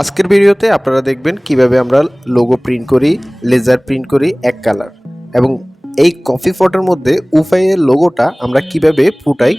আজকের ভিডিওতে আপনারা দেখবেন কীভাবে আমরা লোগো প্রিন্ট করি লেজার প্রিন্ট করি, এক কালার এবং এই কফি ফটোর মধ্যে উফাইয়ের লোগোটা আমরা কীভাবে ফুটাই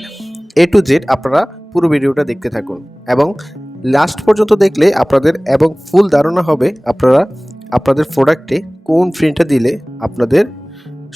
এ টু জেড আপনারা পুরো ভিডিওটা দেখতে থাকুন। এবং লাস্ট পর্যন্ত দেখলে আপনাদের এবং ফুল ধারণা হবে আপনারা আপনাদের প্রোডাক্টে কোন প্রিন্টটা দিলে আপনাদের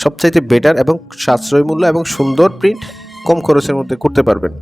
সবচাইতে বেটার এবং সাশ্রয় মূল্য এবং সুন্দর প্রিন্ট কম খরচের মধ্যে করতে পারবেন।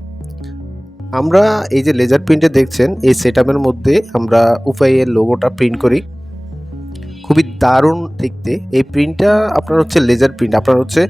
আমরা এই যে লেজার প্রিন্টে দেখছেন, এই সেটআপের মধ্যে আমরা উপায়ের লোগোটা প্রিন্ট করি। খুবই দারুণ দেখতে। এই প্রিন্টটা আপনার হচ্ছে লেজার প্রিন্ট আপনার হচ্ছে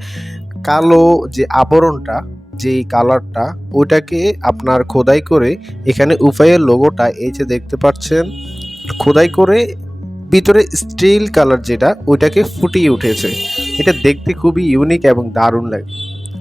কালো যে আবরণটা যে কালারটা ওইটাকে আপনার খোদাই করে এখানে উপায়ের লোগোটা এই যে দেখতে পাচ্ছেন, খোদাই করে ভিতরে স্টিল কালার যেটা, ওইটাকে ফুটিয়ে উঠেছে। এটা দেখতে খুবই ইউনিক এবং দারুণ লাগে।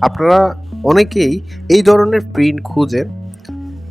আপনারা অনেকেই এই ধরনের প্রিন্ট খুঁজেন।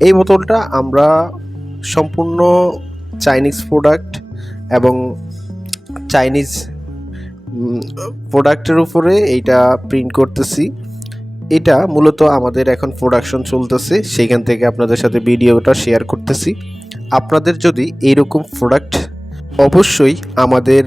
এই বোতলটা আমরা সম্পূর্ণ চাইনিজ প্রোডাক্ট এবং চাইনিজ প্রোডাক্টের উপরে এইটা প্রিন্ট করতেছি। এটা মূলত আমাদের এখন প্রোডাকশন চলতেছে, সেইখান থেকে আপনাদের সাথে ভিডিওটা শেয়ার করতেছি। আপনাদের যদি এইরকম প্রোডাক্ট, অবশ্যই আমাদের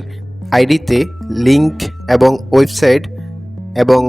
আইডিতে লিংক এবং ওয়েবসাইট এবং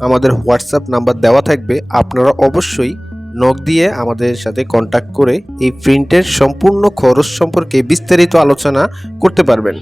আমাদের হোয়াটসঅ্যাপ নাম্বার দেওয়া থাকবে। আপনারা অবশ্যই নক দিয়ে আমাদের সাথে কন্ট্যাক্ট করে এই প্রিন্টের সম্পূর্ণ খরচ সম্পর্কে বিস্তারিত আলোচনা করতে পারবেন।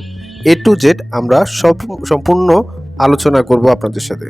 এ টু জেড আমরা সব, সম্পূর্ণ আলোচনা করব আপনাদের সাথে।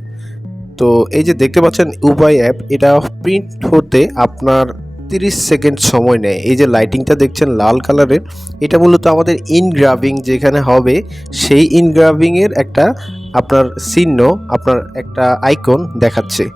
তো এই যে দেখতে পাচ্ছেন উবাই অ্যাপ এটা প্রিন্ট হতে আপনার তিরিশ সেকেন্ড সময় নেয়। এই যে লাইটিংটা দেখছেন লাল কালারের এটা মূলত আমাদের ইনগ্রাভিং যেখানে হবে, সেই ইনগ্রাভিংয়ের একটা আপনার চিহ্ন, আপনার একটা আইকন দেখাচ্ছে।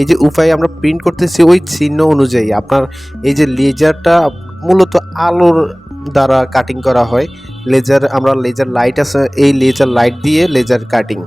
এই যে উপায় আমরা প্রিন্ট করতেছি, ওই চিহ্ন অনুযায়ী আপনার এই যে লেজারটা মূলত আলোর দ্বারা কাটিং করা হয়। লেজার, আমরা লেজার লাইট আছে, এই লেজার লাইট দিয়ে লেজার কাটিং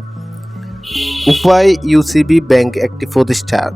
উপায় ইউসিবি ব্যাংক একটি প্রতিষ্ঠান।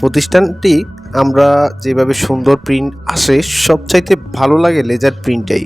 প্রতিষ্ঠানটি আমরা যেভাবে সুন্দর প্রিন্ট আসে, সবচাইতে ভালো লাগে লেজার প্রিন্টটাই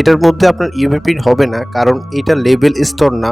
এটার মধ্যে আপনার ইউভি প্রিন্ট হবে না, কারণ এটা লেবেল স্তর না।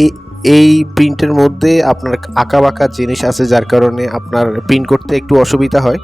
এই এই প্রিন্টের মধ্যে আপনার আঁকা বাঁকা জিনিস আছে, যার কারণে আপনার প্রিন্ট করতে একটু অসুবিধা হয়।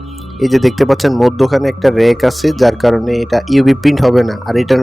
এই যে দেখতে পাচ্ছেন, মধ্যখানে একটা র্যাক আছে, যার কারণে এটা ইউভি প্রিন্ট হবে না। আর এটার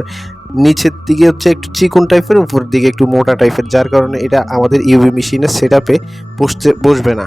নিচের দিকে হচ্ছে একটু চিকন টাইপের, উপরের দিকে একটু মোটা টাইপের, যার কারণে এটা আমাদের ইউভি মেশিনের সেট আপে বসতে, বসবে না।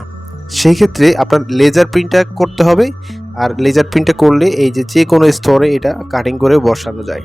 সেই ক্ষেত্রে আপনার লেজার প্রিন্টটা করতে হবে, আর লেজার প্রিন্টটা করলে এই যে যে কোনো স্তরে এটা কাটিং করে বসানো যায়।